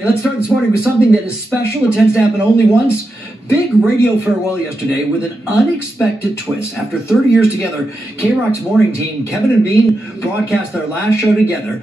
Let's start this morning with something that is special. It tends to happen only once. Big radio farewell yesterday with an unexpected twist. After 30 years together, KROQ's morning team, Kevin and Bean, broadcast their last show together.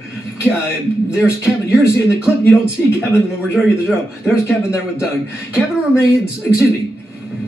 Uh, there's Kevin. You're in the clip. You don't see Kevin when we're showing the show. There's Kevin there with Doug. Kevin remains. Excuse me.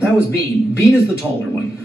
That was Bean. Bean is the taller one.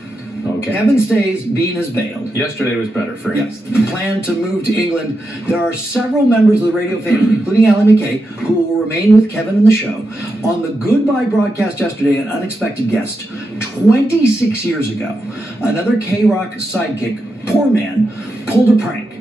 Okay. Kevin stays. Bean is bailed. Yesterday was better for him. Yes, plan to move to England. There are several members of the radio family, including Allie Mac Kay, who will remain with Kevin in the show. On the goodbye broadcast yesterday, an unexpected guest. 26 years ago, another KROQ sidekick, Poorman, pulled a prank.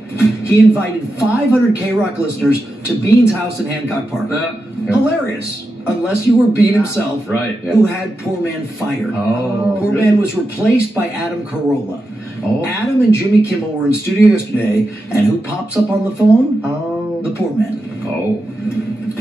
He invited 500 KROQ listeners to Bean's house in Hancock Park. Uh, Hilarious. Unless you were Bean himself, Right, yeah. who had Poorman fired. Oh, Poor really? Man was replaced by Adam Carolla. Oh. Adam and Jimmy Kimmel were in studio yesterday, and who pops up on the phone? Oh. The Poorman. Oh.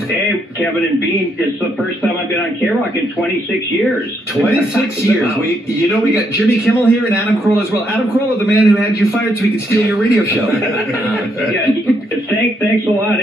Hey, Kevin and Bean, it's the first time I've been on KROQ in 26 years. 26 years. We, you know, we got Jimmy Kimmel here and Adam Carolla as well. Adam Carolla, the man who had you fired so he could steal your radio show. Yeah, you- thank, thanks a lot, Adam.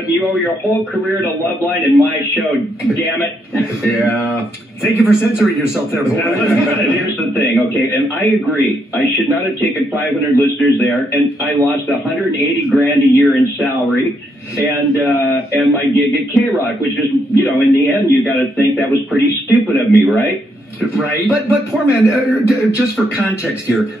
You owe your whole career to Love Loveline and my show. Damn it. yeah. Thank you for censoring yourself there, Now, listen, here's the thing, okay? And I agree. I should not have taken 500 listeners there, and I lost 180 grand a year in salary, and uh, and my gig at KROQ, which is, you know, in the end, you got to think that was pretty stupid of me, right? Right. But but Poorman, uh, d- just for context here,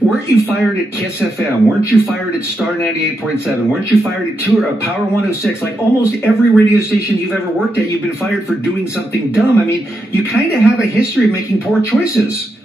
weren't you fired at Kiss FM? Weren't you fired at Star 98.7? Weren't you fired at Tour, uh, Power 106? Like almost every radio station you've ever worked at, you've been fired for doing something dumb. I mean, you kind of have a history of making poor choices.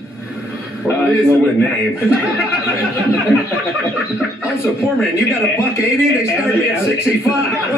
Uh, it is well, in the name. also, Poorman, you got a buck eighty. They started me at sixty-five.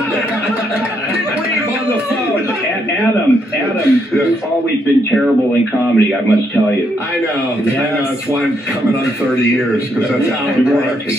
Adam, Adam, you've always been terrible in comedy, I must tell you. I know. I know. That's why I'm coming on thirty years because that's how it works.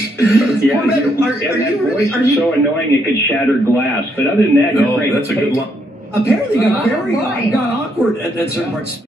Yeah, Poorman, your- are- yeah, are that you really- voice are is so annoying it could shatter glass. But other than that, you're No, great. that's a good one. Apparently, got Oh, very uh, got awkward at, at certain parts.